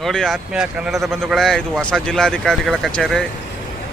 ನೋಡಿ ಆತ್ಮೀಯ ಕನ್ನಡದ ಬಂಧುಗಳೇ ಇದು ಹೊಸ ಜಿಲ್ಲಾಧಿಕಾರಿಗಳ ಕಚೇರಿ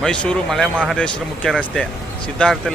ಮೈಸೂರು ಮಲೆ ಮಹದೇಶ್ವರ ಮುಖ್ಯ ರಸ್ತೆ ಸಿದ್ಧಾರ್ಥ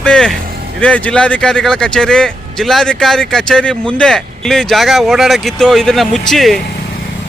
ನೋಡಿ, ಇದೇ ಜಿಲ್ಲಾಧಿಕಾರಿಗಳ ಕಚೇರಿ ಜಿಲ್ಲಾಧಿಕಾರಿ ಕಚೇರಿ ಮುಂದೆ ಇಲ್ಲಿ ಜಾಗ ಓಡಾಡಕ್ಕಿತ್ತು. ಇದನ್ನ ಮುಚ್ಚಿ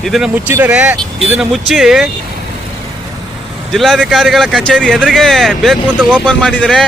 ಇದನ್ನ ಮುಚ್ಚಿದರೆ ಇದನ್ನ ಮುಚ್ಚಿ ಜಿಲ್ಲಾಧಿಕಾರಿಗಳ ಕಚೇರಿ ಎದುರಿಗೆ ಬೇಕು ಅಂತ ಓಪನ್ ಮಾಡಿದರೆ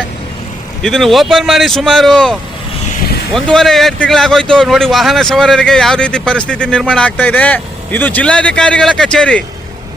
ಇದನ್ನು ಓಪನ್ ಮಾಡಿ ಸುಮಾರು ಒಂದೂವರೆ ಎರಡು ತಿಂಗಳಾಗೋಯ್ತು. ನೋಡಿ, ವಾಹನ ಸವಾರರಿಗೆ ಯಾವ ರೀತಿ ಪರಿಸ್ಥಿತಿ ನಿರ್ಮಾಣ ಆಗ್ತಾ ಇದೆ. ಇದು ಜಿಲ್ಲಾಧಿಕಾರಿಗಳ ಕಚೇರಿ.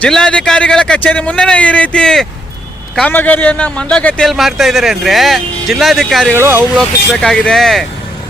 ಜಿಲ್ಲಾಧಿಕಾರಿಗಳ ಕಚೇರಿ ಮುಂದೆನೇ ಈ ರೀತಿ ಕಾಮಗಾರಿಯನ್ನು ಮಂದಗತಿಯಲ್ಲಿ ಮಾಡ್ತಾ ಇದ್ದಾರೆ ಅಂದ್ರೆ ಜಿಲ್ಲಾಧಿಕಾರಿಗಳು ಅವಲೋಕಿಸಬೇಕಾಗಿದೆ.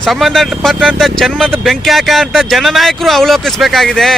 ಸಂಬಂಧಪಟ್ಟಂತ ಜನ್ಮದ ಬೆಂಕಿ ಅಂತ ಜನನಾಯಕರು ಅವಲೋಕಿಸಬೇಕಾಗಿದೆ.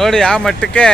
ನೋಡಿ, ಆ ಮಟ್ಟಕ್ಕೆ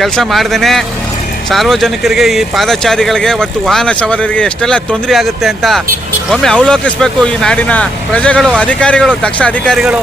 ಕೆಲಸ ಮಾಡ್ದೇನೆ. ಸಾರ್ವಜನಿಕರಿಗೆ ಈ ಪಾದಚಾರಿಗಳಿಗೆ ಮತ್ತು ವಾಹನ ಸವಾರರಿಗೆ ಎಷ್ಟೆಲ್ಲ ತೊಂದರೆ ಆಗುತ್ತೆ ಅಂತ ಒಮ್ಮೆ ಅವಲೋಕಿಸಬೇಕು ಈ ನಾಡಿನ ಪ್ರಜೆಗಳು, ಅಧಿಕಾರಿಗಳು, ದಕ್ಷ ಅಧಿಕಾರಿಗಳು.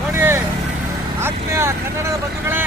ನೋಡಿ, ಆತ್ಮೀಯ ಕನ್ನಡದ ಬಂಧುಗಳೇ,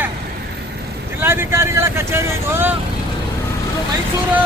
ಜಿಲ್ಲಾಧಿಕಾರಿಗಳ ಕಚೇರಿ ಇದು. ಮೈಸೂರು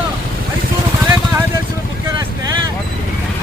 ಮಲೆ ಮಹದೇಶ್ವರ ಮುಖ್ಯ ರಸ್ತೆ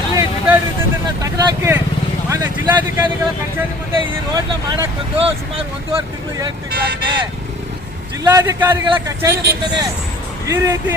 ಅಲ್ಲಿ ಡಿವೈಡ್ ಇದ್ದದನ್ನ ತೆಗೆದಾಕಿ ಮಾನ್ಯ ಜಿಲ್ಲಾಧಿಕಾರಿಗಳ ಕಚೇರಿ ಮುಂದೆ ಈ ರೋಡ್ನ ಮಾಡಕ್ ಬಂದು ಸುಮಾರು ಒಂದೂವರೆ ತಿಂಗಳು, ಏಳು ತಿಂಗಳಾಗಿದೆ ಜಿಲ್ಲಾಧಿಕಾರಿಗಳ ಕಚೇರಿ ಮುಂದೆ ಈ ರೀತಿ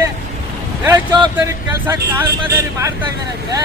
ಬೇಜವಾಬ್ದಾರಿ ಕೆಲಸ ಕಾಮಗಾರಿ ಮಾಡ್ತಾ ಇದ್ದಾರೆ ಅಂದ್ರೆ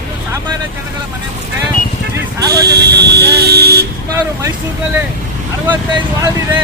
ಇದು ಸಾಮಾನ್ಯ ಜನಗಳ ಮನೆ ಮುಂದೆ ಈ ಸಾರ್ವಜನಿಕರ ಮುಂದೆ ಸುಮಾರು ಮೈಸೂರಿನಲ್ಲಿ ಅರವತ್ತೈದು ವಾರ್ಡ್ ಇದೆ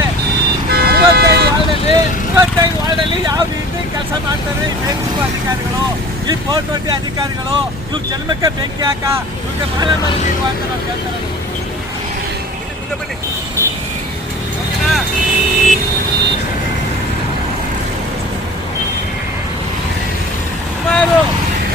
ಅರವತ್ತೈದು ವಾರ್ಡಲ್ಲಿ ಮೂವತ್ತೈದು ವಾರ್ಡಲ್ಲಿ ಯಾವ ರೀತಿ ಕೆಲಸ ಮಾಡ್ತಾರೆ ಈ ಬೇಸಿಗೆ ಅಧಿಕಾರಿಗಳು, ಈ ಕೋರ್ಟ್ ಅಧಿಕಾರಿಗಳು, ಇವ್ರ ಜನ್ಮಕ್ಕೆ ಬೆಂಕಿ ಹಾಕ, ಇವ್ರಿಗೆ ಮಾನ ಮನೆ ಅಂತ ನಾವು ಕೇಳ್ತಾ ಇರೋದು. ಇಲ್ಲಿ ಮುಂದೆ? ಸುಮಾರು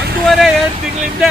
ಒಂದೂವರೆ, ಎರಡು ತಿಂಗಳಿಂದ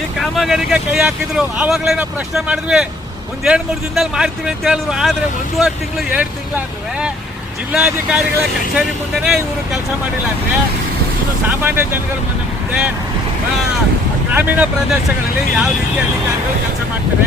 ಈ ಕಾಮಗಾರಿಗೆ ಕೈ ಹಾಕಿದ್ರು. ಆವಾಗಲೇ ನಾವು ಪ್ರಶ್ನೆ ಮಾಡಿದ್ವಿ, ಒಂದು ಎರಡು, ಮೂರು ದಿನದಲ್ಲಿ ಮಾಡ್ತೀವಿ ಅಂತ ಹೇಳಿದ್ರು. ಆದರೆ ಒಂದೂವರೆ ತಿಂಗಳು, ಎರಡು ತಿಂಗಳಾದ್ರೆ ಜಿಲ್ಲಾಧಿಕಾರಿಗಳ ಕಚೇರಿ ಮುಂದೆನೇ ಇವರು ಕೆಲಸ ಮಾಡಿಲ್ಲ ಅಂದರೆ ಇನ್ನು ಸಾಮಾನ್ಯ ಜನಗಳ ಮುಂದೆ ಗ್ರಾಮೀಣ ಪ್ರದೇಶಗಳಲ್ಲಿ ಯಾವ ರೀತಿ ಅಧಿಕಾರಿಗಳು ಕೆಲಸ ಮಾಡ್ತಾರೆ?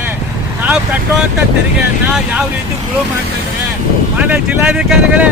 ನಾವು ತೆರಿಗೆಯನ್ನು ಯಾವ ರೀತಿ ಗುಳು ಮಾಡ್ತಾ ಇದ್ದಾರೆ ಮಾನ್ಯ ಜಿಲ್ಲಾಧಿಕಾರಿಗಳೇ,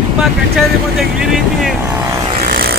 ನಿಮ್ಮ ಕಚೇರಿ ಮುಂದೆ ಈ ರೀತಿ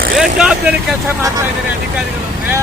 ಬೇಜವಾಬ್ದಾರಿ ಕೆಲಸ ಮಾಡ್ತಾ ಇದ್ದಾರೆ ಅಧಿಕಾರಿಗಳು ಅಂದರೆ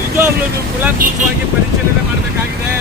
ನಿಜವಾಗ್ಲೂ ನೀವು ಪರಿಶೀಲನೆ ಮಾಡಬೇಕಾಗಿದೆ.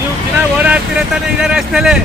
ನೀವು ದಿನ ಓಡಾಡ್ತೀರ ತಾನೇ ಇದೇ ರಸ್ತೆಯಲ್ಲಿ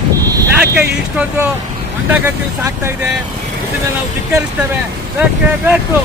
ಯಾಕೆ ಇಷ್ಟೊಂದು ಮಂದಗತಿ ಸಾಕ್ತಾ ಇದೆ? ಇದನ್ನ ನಾವು ಧಿಕ್ಕರಿಸ್ತೇವೆ. ಬೇಕೇ ಬೇಕು.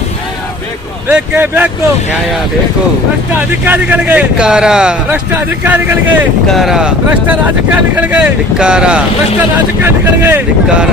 ಬೇಕೇ ಬೇಕು. ನ್ಯಾಯ ಬೇಕು. ಭ್ರಷ್ಟ ಅಧಿಕಾರಿಗಳಿಗೆ. ಧಿಕ್ಕಾರ. ಭ್ರಷ್ಟ ಅಧಿಕಾರಿಗಳಿಗೆ. ಧಿಕ್ಕಾರ. ಭ್ರಷ್ಟ ರಾಜಕಾರಣಿಗಳಿಗೆ. ಧಿಕ್ಕಾರ. ಭ್ರಷ್ಟ ರಾಜಕಾರಣಿಗಳಿಗೆ. ಧಿಕ್ಕಾರ.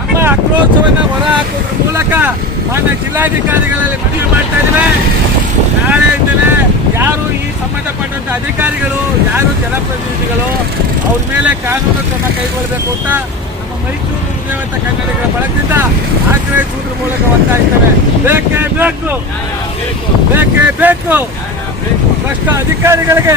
ನಮ್ಮ ಆಕ್ರೋಶವನ್ನ ಹೊರ ಹಾಕೋದ್ರ ಮೂಲಕ ಮಾನ್ಯ ಜಿಲ್ಲಾಧಿಕಾರಿಗಳಲ್ಲಿ ಮನವಿ ಮಾಡ್ತಾ ಇದ್ದೇವೆ. ನಾಳೆಯಿಂದಲೇ ಯಾರು ಈ ಸಂಬಂಧಪಟ್ಟಂತ ಅಧಿಕಾರಿಗಳು ಯಾರು ಜನಪ್ರತಿನಿಧಿಗಳು ಅವ್ರ ಮೇಲೆ ಕಾನೂನು ಕ್ರಮ ಕೈಗೊಳ್ಳಬೇಕು ಅಂತ ಮೈಸೂರು ಹೃದಯವಂತ ಕನ್ನಡಿಗರ ಬಳಗದಿಂದ ಆಗ್ರಹಿಸುವುದರ ಮೂಲಕ ಒತ್ತಾಯಿಸ್ತೇವೆ. ಬೇಕೇ ಬೇಕು. ಬೇಕೇ ಬೇಕು. ಭ್ರಷ್ಟ ಅಧಿಕಾರಿಗಳಿಗೆ,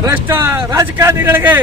ಭ್ರಷ್ಟ ರಾಜಕಾರಣಿಗಳಿಗೆ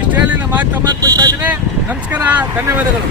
ಇಷ್ಟೇ ಮಾತು ಇದ್ದೇನೆ. ನಮಸ್ಕಾರ, ಧನ್ಯವಾದಗಳು.